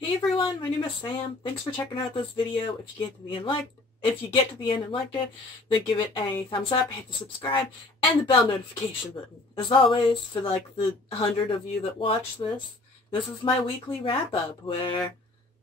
Hey everyone, my name is Samm. Thanks for checking out this video. If you get to the end like if you get to the end and liked it, then give it a thumbs up, hit the subscribe, and the bell notification button. As always, for like the hundred of you that watch this, this is my weekly wrap up where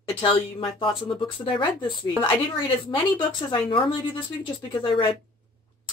I tell you my thoughts on the books that I read this week. I didn't read as many books as I normally do this week just because I read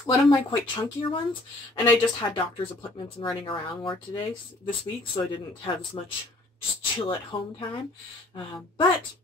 one of my quite chunkier ones, and I just had doctor's appointments and running around more today, this week, so I didn't have as much just chill at home time. Um, but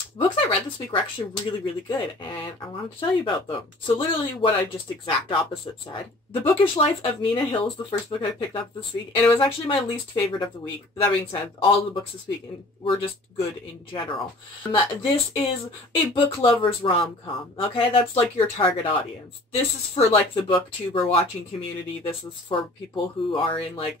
the books I read this week were actually really, really good, and I wanted to tell you about them. So literally what I just exact opposite said. The Bookish Life of Nina Hill is the first book I picked up this week, and it was actually my least favorite of the week. But that being said, all the books this week were just good in general. Um, this is a book lover's rom-com, okay? That's like your target audience. This is for like the booktuber watching community. This is for people who are in like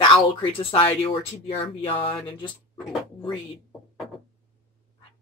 the OwlCrate Society or TBR and Beyond and just read. I'm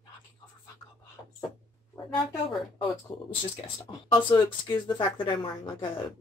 knocking over Funko Pops. What knocked over? Oh, it's cool. It was just Gaston. Also, excuse the fact that I'm wearing like a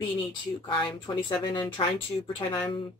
beanie toque. I'm 27 and trying to pretend I'm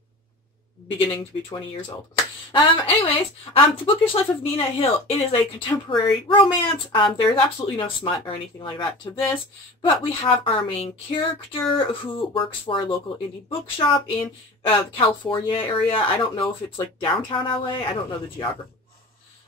beginning to be 20 years old. Um, anyways, um, The Bookish Life of Nina Hill. It is a contemporary romance. Um, there's absolutely no smut or anything like that to this, but we have our main character who works for a local indie bookshop in uh, the California area. I don't know if it's like downtown LA. I don't know the geography.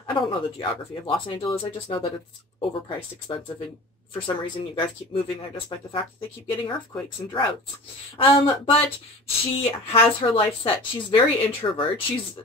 I don't know the geography of Los Angeles. I just know that it's overpriced, expensive, and for some reason you guys keep moving there despite the fact that they keep getting earthquakes and droughts. Um, but she has her life set. She's very introvert. She's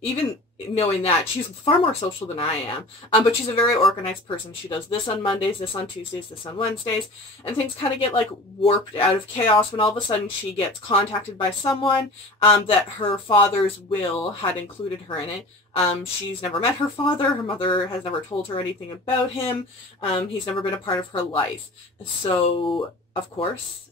even knowing that she's far more social than I am. Um, but she's a very organized person. She does this on Mondays, this on Tuesdays, this on Wednesdays, and things kind of get like warped out of chaos when all of a sudden she gets contacted by someone um, that her father's will had included her in it. Um, she's never met her father. Her mother has never told her anything about him. Um, he's never been a part of her life. So, of course,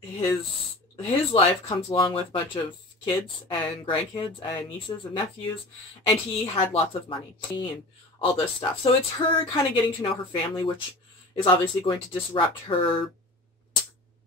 his his life comes along with a bunch of kids and grandkids and nieces and nephews, and he had lots of money and all this stuff. So it's her kind of getting to know her family, which is obviously going to disrupt her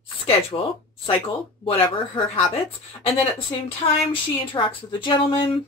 schedule, cycle, whatever, her habits. And then at the same time, she interacts with a gentleman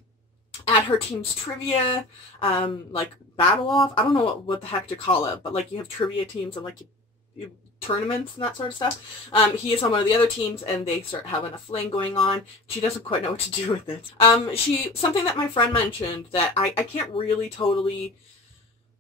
at her team's trivia, um, like battle off. I don't know what, what the heck to call it, but like you have trivia teams and like you, you tournaments and that sort of stuff. Um, he is on one of the other teams and they start having a fling going on. She doesn't quite know what to do with it. Um, she, something that my friend mentioned that I, I can't really totally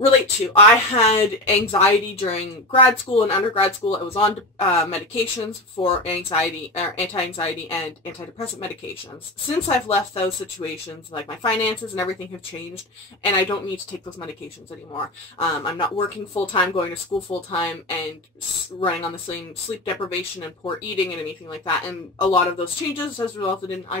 relate to. I had anxiety during grad school and undergrad school. I was on uh, medications for anxiety, or anti-anxiety and antidepressant medications. Since I've left those situations, like my finances and everything have changed, and I don't need to take those medications anymore. Um, I'm not working full-time, going to school full-time, and running on the same sleep deprivation and poor eating and anything like that. And a lot of those changes has resulted in I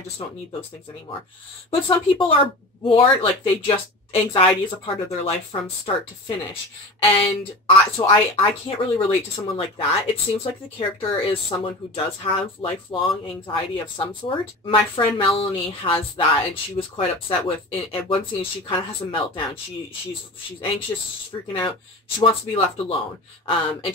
just don't need those things anymore. But some people are born, like they just anxiety is a part of their life from start to finish. And I, so I, I can't really relate to someone like that. It seems like the character is someone who does have lifelong anxiety of some sort. My friend Melanie has that and she was quite upset with, at one scene she kind of has a meltdown. She, she's, she's anxious, she's freaking out. She wants to be left alone. Um, and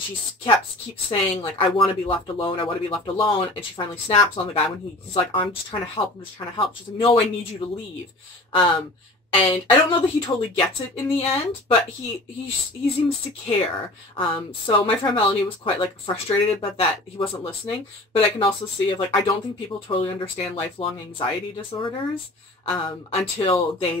she kept, keeps saying like, I want to be left alone. I want to be left alone. And she finally snaps on the guy when he, he's like, I'm just trying to help. I'm just trying to help. She's like, no, I need you to leave. Um, and I don't know that he totally gets it in the end, but he he he seems to care. Um, so my friend Melanie was quite like frustrated about that he wasn't listening. But I can also see of like I don't think people totally understand lifelong anxiety disorders um, until they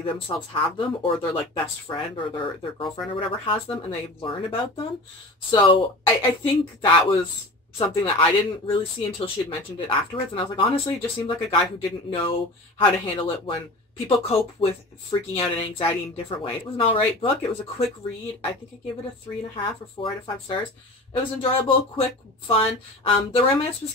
themselves have them, or their like best friend or their their girlfriend or whatever has them, and they learn about them. So I, I think that was something that I didn't really see until she had mentioned it afterwards, and I was like, honestly, it just seemed like a guy who didn't know how to handle it when people cope with freaking out and anxiety in different ways. It was an alright book. It was a quick read. I think I gave it a three and a half or four out of five stars. It was enjoyable, quick, fun. Um, the romance was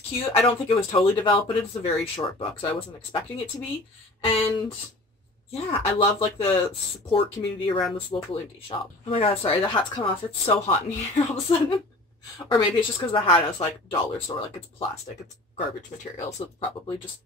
cute. I don't think it was totally developed, but it's a very short book, so I wasn't expecting it to be. And yeah, I love like the support community around this local indie shop. Oh my god, sorry, the hat's come off. It's so hot in here all of a sudden. or maybe it's just because the hat is like dollar store, like it's plastic, it's garbage material, so it's probably just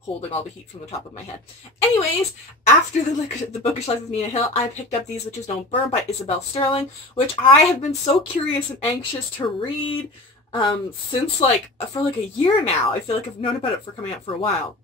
holding all the heat from the top of my head. Anyways, after the, the Bookish Life of Nina Hill, I picked up These Witches Don't Burn by Isabel Sterling, which I have been so curious and anxious to read um, since like, for like a year now. I feel like I've known about it for coming out for a while.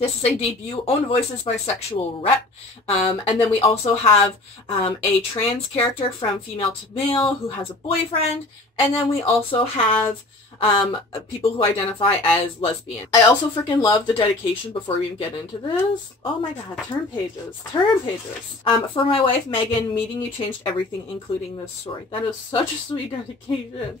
This is a debut own voices bisexual rep. Um, and then we also have um, a trans character from female to male who has a boyfriend. And then we also have um, people who identify as lesbian. I also freaking love the dedication before we even get into this. Oh my god, turn pages. Turn pages. Um, for my wife Megan, meeting you changed everything, including this story. That is such a sweet dedication.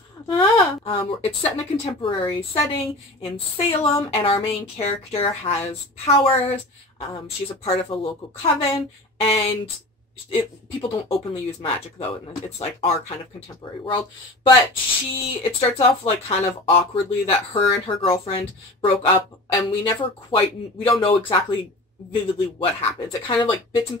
Ah. Um, it's set in a contemporary setting in Salem, and our main character has powers. Um, she's a part of a local coven, and it, people don't openly use magic though, and it's like our kind of contemporary world. But she, it starts off like kind of awkwardly that her and her girlfriend broke up, and we never quite, we don't know exactly vividly what happens. It kind of like bits and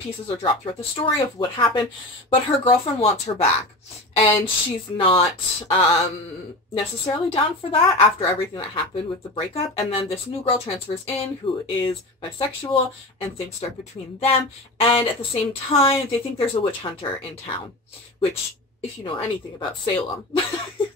pieces are dropped throughout the story of what happened, but her girlfriend wants her back, and she's not um, necessarily down for that after everything that happened with the breakup. And then this new girl transfers in who is bisexual, and things start between them. And at the same time, they think there's a witch hunter in town, which if you know anything about Salem,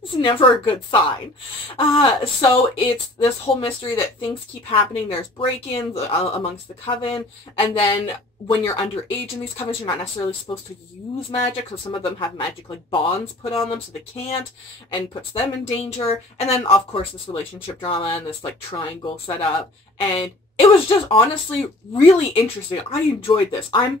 it's never a good sign. Uh, so it's this whole mystery that things keep happening. There's break-ins uh, amongst the coven, and then when you're underage in these covens, you're not necessarily supposed to use magic, because some of them have magic like bonds put on them, so they can't, and puts them in danger. And then of course this relationship drama and this like triangle set up, and it was just honestly really interesting. I enjoyed this. I'm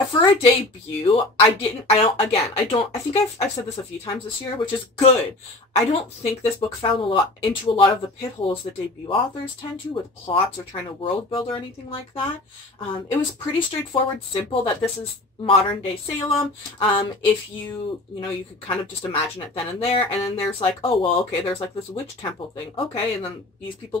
for a debut, I didn't, I don't, again, I don't, I think I've, I've said this a few times this year, which is good. I don't think this book found a lot, into a lot of the pit holes that debut authors tend to with plots or trying to world build or anything like that. Um, it was pretty straightforward, simple that this is modern day Salem. Um, if you, you know, you could kind of just imagine it then and there. And then there's like, oh, well, okay, there's like this witch temple thing. Okay. And then these people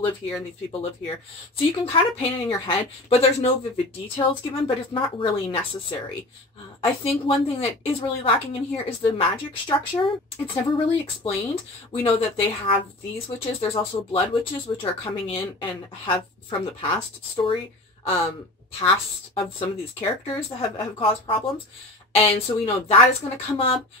live here and these people live here. So you can kind of paint it in your head, but there's no vivid details given, but it's not really necessary. Uh, I think one thing that is really lacking in here is the magic structure. It's never really explained. We know that they have these witches. There's also blood witches, which are coming in and have from the past story, um, past of some of these characters that have, have caused problems. And so we know that is going to come up.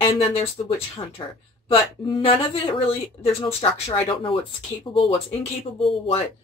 And then there's the witch hunter. But none of it really, there's no structure. I don't know what's capable, what's incapable, what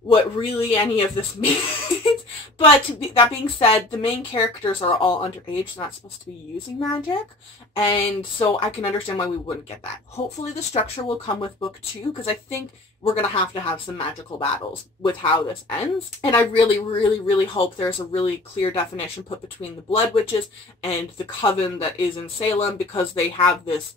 what really any of this means. but be, that being said, the main characters are all underage. They're not supposed to be using magic. And so I can understand why we wouldn't get that. Hopefully the structure will come with book two because I think we're going to have to have some magical battles with how this ends. And I really, really, really hope there's a really clear definition put between the Blood Witches and the Coven that is in Salem because they have this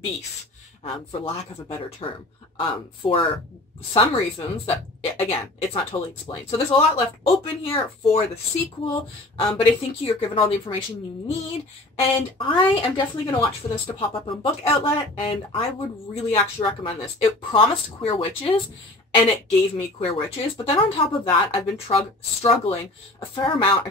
beef, um, for lack of a better term, um, for some reasons that, again, it's not totally explained. So there's a lot left open here for the sequel, um, but I think you're given all the information you need, and I am definitely going to watch for this to pop up on Book Outlet, and I would really actually recommend this. It promised queer witches, and it gave me queer witches. But then on top of that, I've been trug- struggling a fair amount, I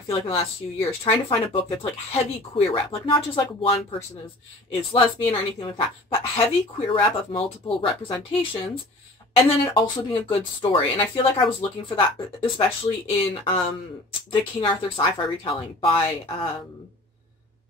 feel like in the last few years, trying to find a book that's like heavy queer rep. Like not just like one person is, is lesbian or anything like that, but heavy queer rep of multiple representations. And then it also being a good story. And I feel like I was looking for that, especially in um, the King Arthur sci-fi retelling by um,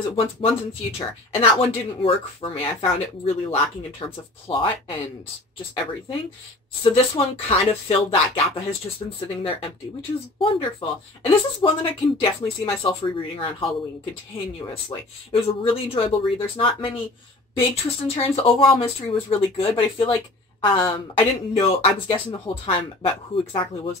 is it once once in future. And that one didn't work for me. I found it really lacking in terms of plot and just everything. So this one kind of filled that gap that has just been sitting there empty which is wonderful. And this is one that i can definitely see myself rereading around halloween continuously. It was a really enjoyable read. There's not many big twists and turns. The overall mystery was really good but i feel like um, i didn't know i was guessing the whole time about who exactly was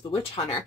the witch hunter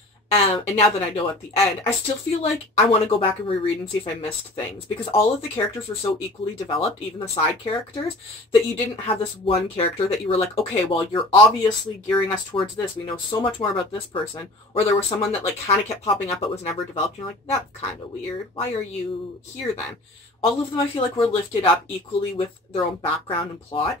um, and now that I know at the end, I still feel like I want to go back and reread and see if I missed things because all of the characters were so equally developed, even the side characters, that you didn't have this one character that you were like, okay, well, you're obviously gearing us towards this. We know so much more about this person. Or there was someone that like kind of kept popping up but was never developed. You're like, that's kind of weird. Why are you here then? All of them I feel like were lifted up equally with their own background and plot.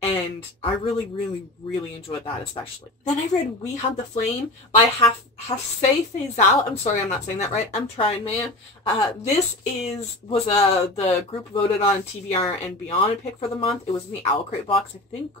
And I really, really, really enjoyed that especially. Then I read We Hunt the Flame by Haf Faizal. I'm sorry I'm not saying that right. I'm trying, man. Uh, this is was uh, the group voted on TBR and Beyond pick for the month. It was in the OwlCrate box, I think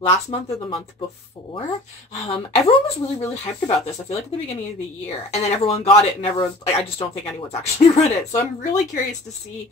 last month or the month before. Um, everyone was really, really hyped about this. I feel like at the beginning of the year. And then everyone got it and everyone, like, I just don't think anyone's actually read it. So I'm really curious to see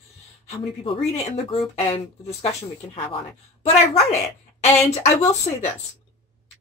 how many people read it in the group and the discussion we can have on it. But I read it, and I will say this.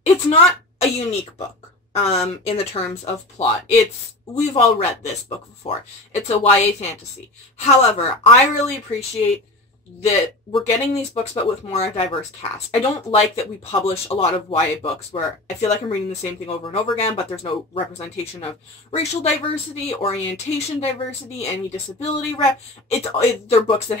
It's not a unique book. um, in the terms of plot. It's we've all read this book before. It's a YA fantasy. However, I really appreciate that we're getting these books but with more diverse cast. I don't like that we publish a lot of YA books where I feel like I'm reading the same thing over and over again, but there's no representation of racial diversity, orientation diversity, any disability rep. It's it, they're books that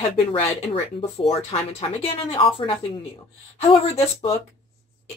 have been read and written before time and time again and they offer nothing new. However, this book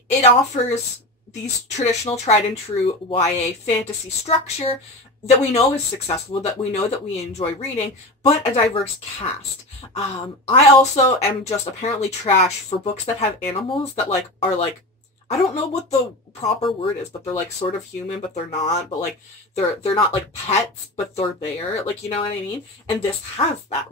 it offers these traditional tried and true YA fantasy structure that we know is successful, that we know that we enjoy reading, but a diverse cast. Um, I also am just apparently trash for books that have animals that like are like I don't know what the proper word is, but they're like sort of human, but they're not. But like they're they're not like pets, but they're there. Like you know what I mean? And this has that,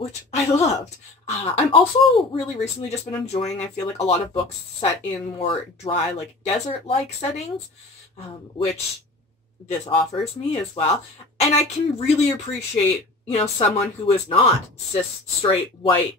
which I loved. Uh, I'm also really recently just been enjoying. I feel like a lot of books set in more dry, like desert-like settings, um, which this offers me as well. And I can really appreciate you know someone who is not cis, straight, white,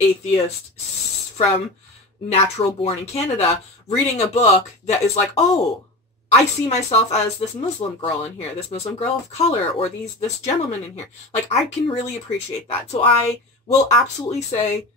atheist from natural born in Canada reading a book that is like, oh, I see myself as this Muslim girl in here, this Muslim girl of color, or these this gentleman in here. Like I can really appreciate that. So I will absolutely say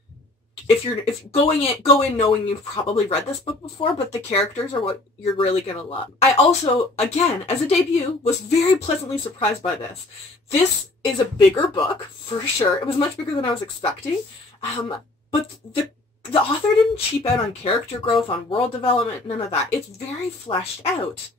if you're if going in go in knowing you've probably read this book before, but the characters are what you're really gonna love. I also, again, as a debut, was very pleasantly surprised by this. This is a bigger book, for sure. It was much bigger than I was expecting. Um, but the the author didn't cheap out on character growth, on world development, none of that. It's very fleshed out.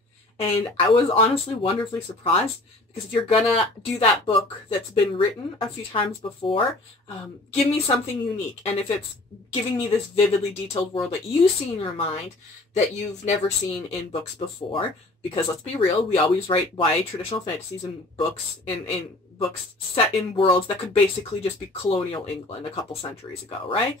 And I was honestly wonderfully surprised because if you're gonna do that book that's been written a few times before, um, give me something unique. And if it's giving me this vividly detailed world that you see in your mind that you've never seen in books before, because let's be real, we always write YA traditional fantasies in books in, in books set in worlds that could basically just be colonial England a couple centuries ago, right?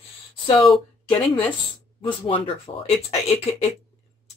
So getting this was wonderful. It's it it.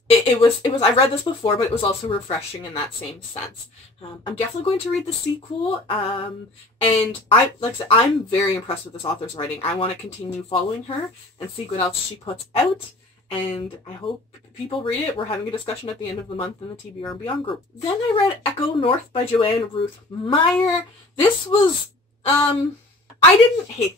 It, it was it was I read this before, but it was also refreshing in that same sense. Um, I'm definitely going to read the sequel, um, and I like I said I'm very impressed with this author's writing. I want to continue following her and see what else she puts out and I hope people read it. We're having a discussion at the end of the month in the TBR and Beyond group. Then I read Echo North by Joanne Ruth Meyer. This was, um, I didn't hate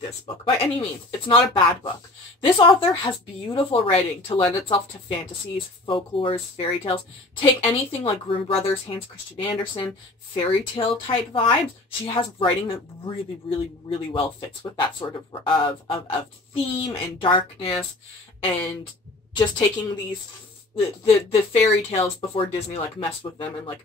this book by any means. It's not a bad book. This author has beautiful writing to lend itself to fantasies, folklores, fairy tales. Take anything like Grimm Brothers, Hans Christian Andersen, fairy tale type vibes. She has writing that really, really, really well fits with that sort of, of, of, of theme and darkness and just taking these the, the the fairy tales before Disney like messed with them and like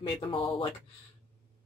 made them all like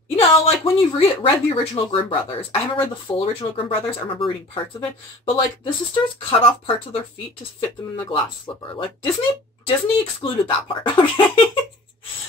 you know, like when you've re- read the original Grimm Brothers, I haven't read the full original Grimm Brothers. I remember reading parts of it, but like the sisters cut off parts of their feet to fit them in the glass slipper. Like Disney, Disney excluded that part. Okay,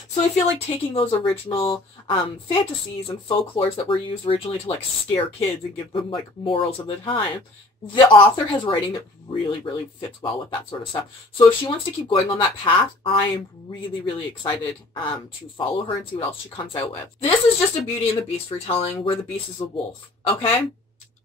so I feel like taking those original um, fantasies and folklores that were used originally to like scare kids and give them like morals of the time, the author has writing that really, really fits well with that sort of stuff. So if she wants to keep going on that path, I am really, really excited um, to follow her and see what else she comes out with. This is just a Beauty and the Beast retelling where the beast is a wolf, okay?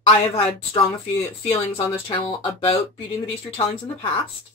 I have had strong feelings on this channel about Beauty and the Beast retellings in the past.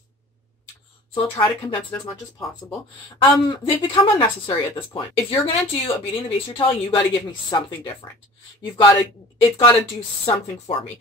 So I'll try to condense it as much as possible. Um, they've become unnecessary at this point. If you're gonna do a Beauty and the Beast retelling, you've gotta give me something different. You've gotta, it's gotta do something for me.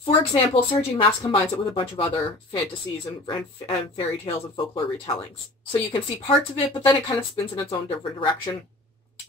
For example, Sarah J. Maas combines it with a bunch of other fantasies and, and, and fairy tales and folklore retellings. So you can see parts of it, but then it kind of spins in its own different direction.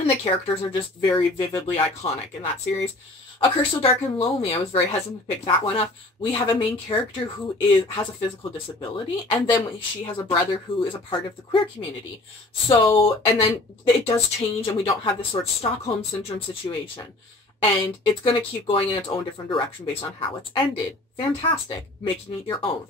And the characters are just very vividly iconic in that series. A Curse So Dark and Lonely, I was very hesitant to pick that one up. We have a main character who is has a physical disability, and then she has a brother who is a part of the queer community. So, and then it does change, and we don't have this sort of Stockholm Syndrome situation. And it's going to keep going in its own different direction based on how it's ended. Fantastic. Making it your own.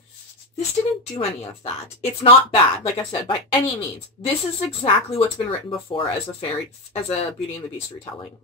This didn't do any of that. It's not bad, like I said, by any means. This is exactly what's been written before as a fairy, as a Beauty and the Beast retelling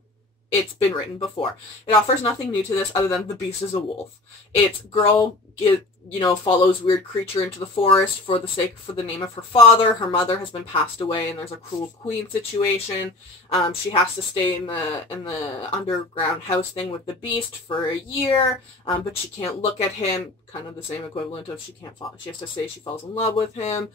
it's been written before. It offers nothing new to this other than the beast is a wolf. It's girl get you know follows weird creature into the forest for the sake for the name of her father. Her mother has been passed away, and there's a cruel queen situation. Um, she has to stay in the in the underground house thing with the beast for a year, um, but she can't look at him. Kind of the same equivalent of she can't fall. She has to say she falls in love with him.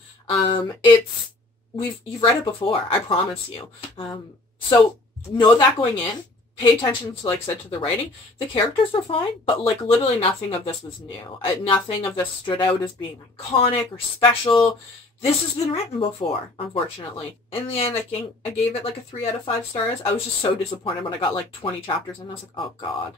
Um, it's we've you've read it before. I promise you. Um, so know that going in. Pay attention to, like said, to the writing. The characters were fine, but like literally nothing of this was new. Uh, nothing of this stood out as being iconic or special. This has been written before, unfortunately. In the end, I think I gave it like a three out of five stars. I was just so disappointed when I got like 20 chapters and I was like, oh god.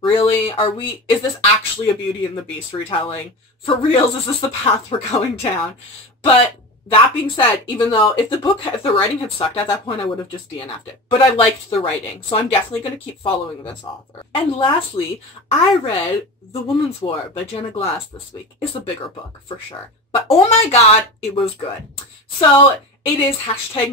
Really? Are we, is this actually a Beauty and the Beast retelling? For reals, is this the path we're going down? But that being said, even though if the book, if the writing had sucked at that point, I would have just DNF'd it. But I liked the writing, so I'm definitely going to keep following this author. And lastly, I read The Women's War by Jenna Glass this week. It's a bigger book, for sure. But oh my god, it was good. So it is hashtag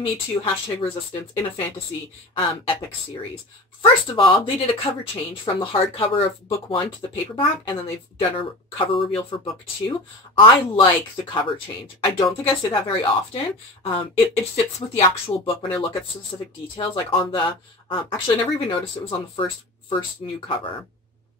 me too, hashtag resistance in a fantasy um, epic series. First of all, they did a cover change from the hardcover of book one to the paperback, and then they've done a cover reveal for book two. I like the cover change. I don't think I say that very often. Um, it, it fits with the actual book when I look at specific details, like on the, um, actually I never even noticed it was on the first, first new cover.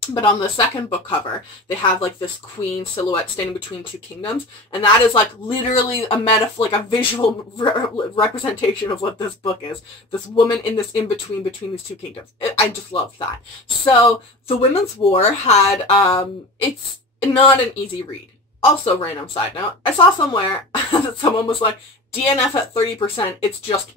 But on the second book cover, they have like this queen silhouette standing between two kingdoms, and that is like literally a metaphor, like a visual re- representation of what this book is. This woman in this in between between these two kingdoms. I just love that. So the Women's War had um, it's not an easy read. Also, random side note, I saw somewhere that someone was like, DNF at thirty percent, it's just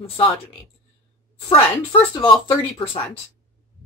misogyny. Friend, first of all, thirty percent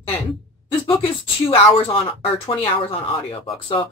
in this book is two hours on or 20 hours on audiobook so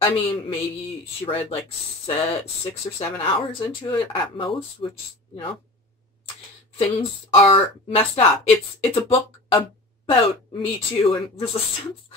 i mean maybe she read like six or seven hours into it at most which you know things are messed up. It's it's a book about me too and resistance.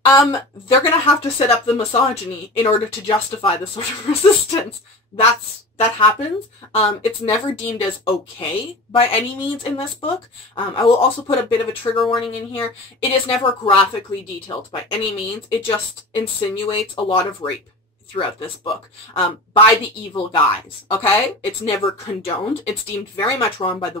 Um they're gonna have to set up the misogyny in order to justify the sort of resistance. That's that happens. Um, it's never deemed as okay by any means in this book. Um, I will also put a bit of a trigger warning in here. It is never graphically detailed by any means. It just insinuates a lot of rape throughout this book um, by the evil guys. Okay, it's never condoned. It's deemed very much wrong by the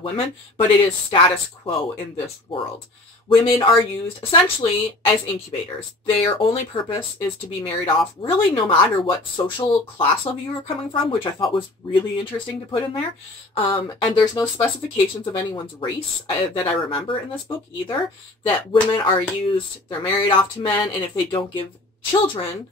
women, but it is status quo in this world women are used essentially as incubators. Their only purpose is to be married off, really no matter what social class level you are coming from, which I thought was really interesting to put in there. Um, and there's no specifications of anyone's race uh, that I remember in this book either, that women are used, they're married off to men, and if they don't give children,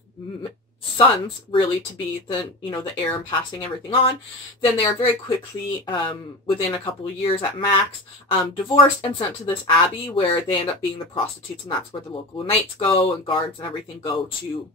sons really to be the you know the heir and passing everything on then they're very quickly um, within a couple of years at max um, divorced and sent to this abbey where they end up being the prostitutes and that's where the local knights go and guards and everything go to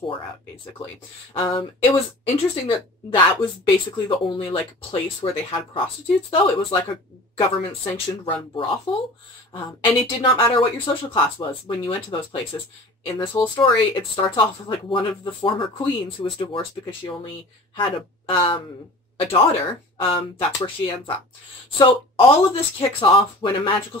whore out basically. Um, it was interesting that that was basically the only like place where they had prostitutes though. It was like a government sanctioned run brothel. Um, and it did not matter what your social class was when you went to those places in this whole story, it starts off with like one of the former queens who was divorced because she only had a um, a daughter. Um, that's where she ends up. So all of this kicks off when a magical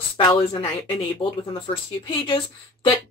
spell is ena- enabled within the first few pages that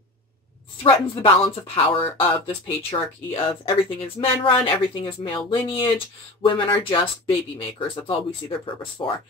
threatens the balance of power of this patriarchy of everything is men run, everything is male lineage, women are just baby makers. That's all we see their purpose for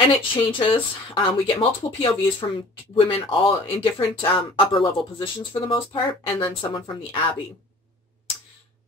and it changes. Um, we get multiple POVs from women all in different um, upper level positions for the most part, and then someone from the Abbey.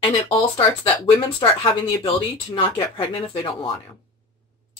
And it all starts that women start having the ability to not get pregnant if they don't want to.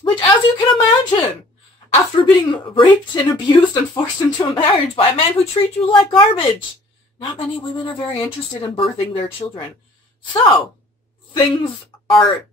Which, as you can imagine, after being raped and abused and forced into a marriage by a man who treats you like garbage, not many women are very interested in birthing their children. So, things are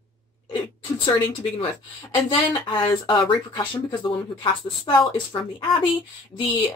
concerning to begin with. And then as a repercussion, because the woman who cast the spell is from the Abbey, the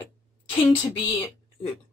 king to be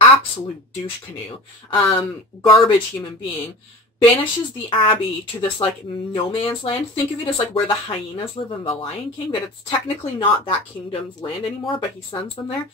absolute douche canoe, um, garbage human being, banishes the abbey to this like no man's land. Think of it as like where the hyenas live in the Lion King, that it's technically not that kingdom's land anymore, but he sends them there.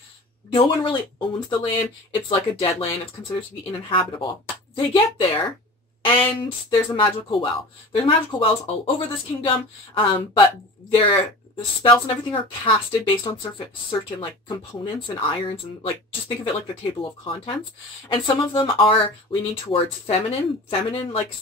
No one really owns the land. It's like a dead land. It's considered to be uninhabitable. They get there, and there's a magical well. There's magical wells all over this kingdom, um, but their the spells and everything are casted based on certain like components and irons and like just think of it like the table of contents. And some of them are leaning towards feminine, feminine like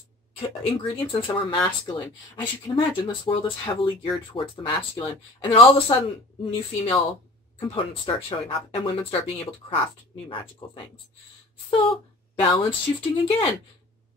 ingredients, and some are masculine. As you can imagine, this world is heavily geared towards the masculine. And then all of a sudden, new female components start showing up, and women start being able to craft new magical things. So balance shifting again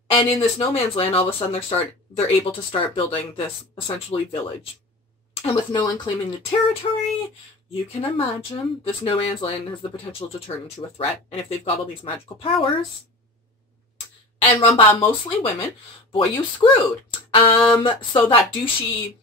and in this no man's land, all of a sudden they're start they're able to start building this essentially village. And with no one claiming the territory, you can imagine this no man's land has the potential to turn into a threat. And if they've got all these magical powers and run by mostly women, boy, you screwed. Um, so that douchey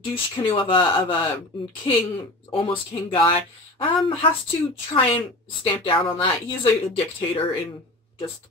douche canoe of a of a king, almost king guy, um, has to try and stamp down on that. He's a, a dictator in just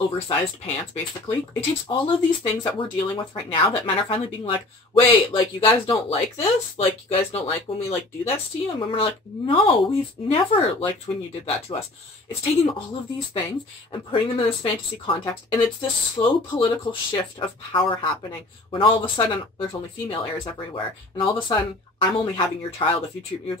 oversized pants, basically. It takes all of these things that we're dealing with right now that men are finally being like, wait, like, you guys don't like this? Like, you guys don't like when we, like, do this to you? And women are like, no, we've never liked when you did that to us. It's taking all of these things and putting them in this fantasy context, and it's this slow political shift of power happening when all of a sudden there's only female heirs everywhere, and all of a sudden I'm only having your child if you treat me with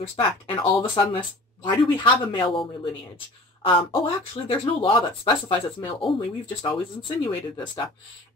respect, and all of a sudden this, why do we have a male-only lineage? Um, oh, actually, there's no law that specifies it's male only. We've just always insinuated this stuff.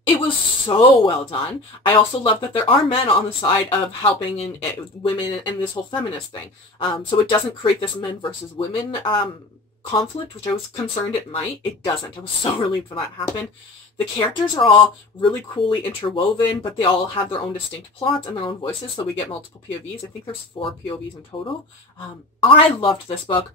It was so well done. I also love that there are men on the side of helping in, in eh, women and this whole feminist thing. Um, so it doesn't create this men versus women um, conflict, which I was concerned it might. It doesn't. I was so relieved when that happened. The characters are all really coolly interwoven, but they all have their own distinct plots and their own voices, so we get multiple POVs. I think there's four POVs in total. Um, I loved this book.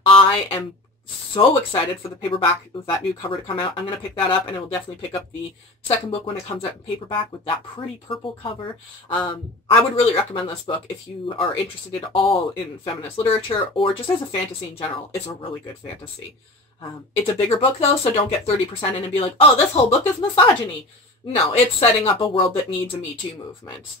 I am so excited for the paperback with that new cover to come out. I'm going to pick that up and I will definitely pick up the second book when it comes out in paperback with that pretty purple cover. Um, I would really recommend this book if you are interested at all in feminist literature or just as a fantasy in general. It's a really good fantasy. Um, it's a bigger book though, so don't get 30% in and be like, oh, this whole book is misogyny. No, it's setting up a world that needs a Me Too movement.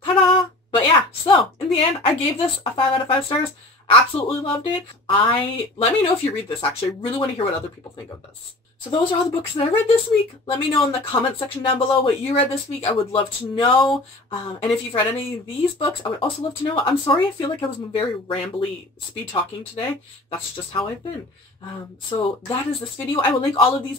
Ta-da! But yeah, so in the end, I gave this a 5 out of 5 stars. Absolutely loved it. I let me know if you read this actually. I really want to hear what other people think of this. So those are all the books that I read this week. Let me know in the comment section down below what you read this week. I would love to know. Um, and if you've read any of these books, I would also love to know. I'm sorry I feel like I was very rambly speed talking today. That's just how I've been. Um, so that is this video. I will link all of these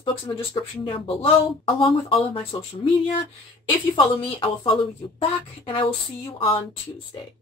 books in the description down below, along with all of my social media. If you follow me, I will follow you back, and I will see you on Tuesday.